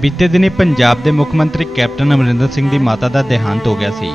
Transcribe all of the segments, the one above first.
ਬੀਤੇ ਦਿਨੀ ਪੰਜਾਬ ਦੇ ਮੁੱਖ ਮੰਤਰੀ ਕੈਪਟਨ ਅਮਰਿੰਦਰ ਸਿੰਘ ਦੀ ਮਾਤਾ ਦਾ ਦੇਹਾਂਤ ਹੋ ਗਿਆ ਸੀ।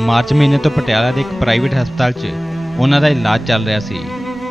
ਮਾਰਚ ਮਹੀਨੇ ਤੋਂ ਪਟਿਆਲਾ ਦੇ ਇੱਕ ਪ੍ਰਾਈਵੇਟ ਹਸਪਤਾਲ 'ਚ ਉਹਨਾਂ ਦਾ ਇਲਾਜ ਚੱਲ ਰਿਹਾ ਸੀ,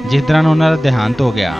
ਜਿਸ ਦੌਰਾਨ ਉਹਨਾਂ ਦਾ ਦੇਹਾਂਤ ਹੋ ਗਿਆ।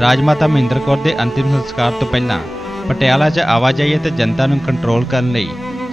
ਰਾਜਮਾਤਾ ਮਹਿੰਦਰ ਕੌਰ ਦੇ ਅੰਤਿਮ ਸੰਸਕਾਰ ਤੋਂ ਪਹਿਲਾਂ ਪਟਿਆਲਾ 'ਚ ਆਵਾਜਾਈ ਅਤੇ ਜਨਤਾ ਨੂੰ ਕੰਟਰੋਲ ਕਰਨ ਲਈ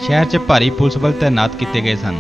ਸ਼ਹਿਰ 'ਚ ਭਾਰੀ ਪੁਲਿਸ ਬਲ ਤਾਇਨਾਤ ਕੀਤੇ ਗਏ ਸਨ।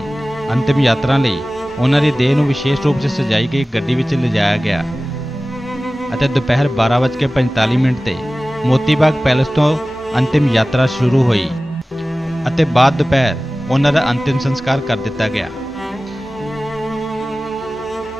ਅੰਤਿਮ ਯਾਤਰਾ ਲਈ ਉਹਨਾਂ ਦੀ ਦੇਹ ਨੂੰ ਵਿਸ਼ੇਸ਼ ਰੂਪ 'ਚ ਸਜਾਈ ਗਈ ਗੱਡੀ ਵਿੱਚ ਲਿਜਾਇਆ ਗਿਆ ਅਤੇ ਦੁਪਹਿਰ 12:45 ਮਿੰਟ ਤੇ ਮੋਤੀ ਬਾਗ ਪੈਲੇਸ ਤੋਂ ਅੰਤਿਮ ਯਾਤਰਾ ਸ਼ੁਰੂ ਹੋਈ ਅਤੇ ਬਾਅਦ ਦੁਪਹਿਰ ਉਹਨਾਂ ਦਾ ਅੰਤਿਮ ਸੰਸਕਾਰ ਕਰ ਦਿੱਤਾ ਗਿਆ।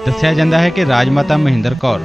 ਦੱਸਿਆ ਜਾਂਦਾ ਹੈ ਕਿ ਰਾਜਮਾਤਾ ਮਹਿੰਦਰ ਕੌਰ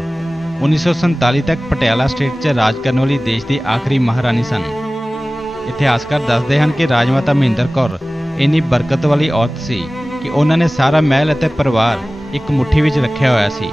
1947 ਤੱਕ ਪਟਿਆਲਾ ਸਟੇਟ 'ਚ ਰਾਜ ਕਰਨ ਵਾਲੀ ਦੇਸ਼ ਦੀ ਆਖਰੀ ਮਹਾਰਾਣੀ ਸਨ। ਇਤਿਹਾਸਕਾਰ ਦੱਸਦੇ ਹਨ ਕਿ ਰਾਜਮਾਤਾ ਮਹਿੰਦਰ ਕੌਰ ਇੰਨੀ ਬਰਕਤ ਵਾਲੀ ਔਰਤ ਸੀ ਕਿ ਉਹਨਾਂ ਨੇ ਸਾਰਾ ਮਹਿਲ ਅਤੇ ਪਰਿਵਾਰ ਇੱਕ ਮੁਠੀ ਵਿੱਚ ਰੱਖਿਆ ਹੋਇਆ ਸੀ।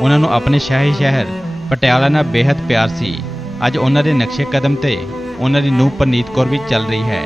ਉਹਨਾਂ ਨੂੰ ਆਪਣੇ ਸ਼ਾਹੀ ਸ਼ਹਿਰ ਪਟਿਆਲਾ ਨਾਲ ਬੇहद ਪਿਆਰ ਸੀ। ਅੱਜ ਉਹਨਾਂ ਦੇ ਨਕਸ਼ੇ ਕਦਮ ਤੇ ਉਹਨਾਂ ਦੀ ਨੂੰਹ ਪਰਨੀਤ ਕੌਰ ਵੀ ਚੱਲ ਰਹੀ ਹੈ।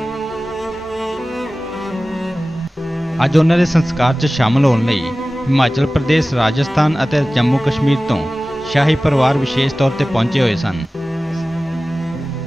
ਅੱਜ ਉਹਨਾਂ ਦੇ ਸੰਸਕਾਰ 'ਚ ਸ਼ਾਮਲ ਹੋਣ ਲਈ ਹਿਮਾਚਲ ਪ੍ਰਦੇਸ਼, ਰਾਜਸਥਾਨ ਅਤੇ ਜੰਮੂ ਕਸ਼ਮੀਰ ਤੋਂ ਸ਼ਾਹੀ ਪਰਿਵਾਰ ਵਿਸ਼ੇਸ਼ ਤੌਰ ਤੇ ਪਹੁੰਚੇ ਹੋਏ ਸਨ।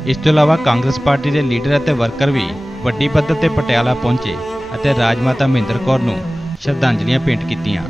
ਇਸ ਤੋਂ ਇਲਾਵਾ ਕਾਂਗਰਸ ਪਾਰਟੀ ਦੇ ਲੀਡਰ ਅਤੇ ਵਰਕਰ ਵੀ ਵੱਡੀ ਪੱਧਰ ਤੇ ਪਟਿਆਲਾ ਪਹੁੰਚੇ ਅਤੇ ਰਾਜਮਾਤਾ ਮਹਿੰਦਰ ਕੌਰ ਨੂੰ ਸ਼ਰਧਾਂਜਲੀਆਂ ਭੇਂਟ ਕੀਤੀਆਂ।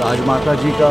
राजमाता जी का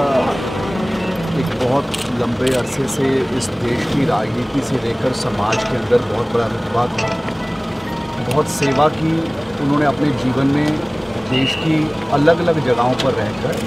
एक बहुत लंबे अरसे से इस देश की राजनीति से लेकर समाज के अंदर बहुत बड़ा रुतबा था। बहुत सेवा की उन्होंने अपने जीवन में देश की अलग अलग जगहों पर रहकर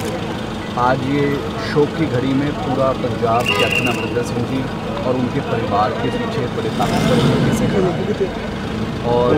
आज ये शोक की घड़ी में पूरा पंजाब कैप्टन अमरिंदर सिंह जी और उनके परिवार के पीछे बड़े ताकतवर तरीके से खड़ा और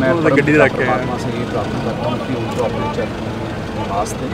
मैं परम पिता परमात्मा से ये प्रार्थना करता हूँ कि उनको अपने चरण पास थे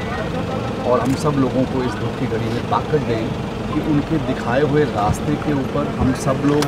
और हम सब लोगों को इस दुख की घड़ी में ताकत दें कि उनके दिखाए हुए रास्ते के ऊपर हम सब लोग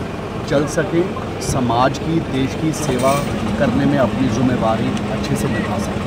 चल सकें, समाज की, देश की सेवा करने में अपनी जिम्मेवारी अच्छे से निभा सकें।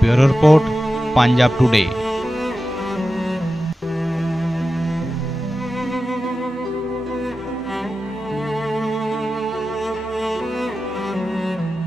Bureau report, Punjab today.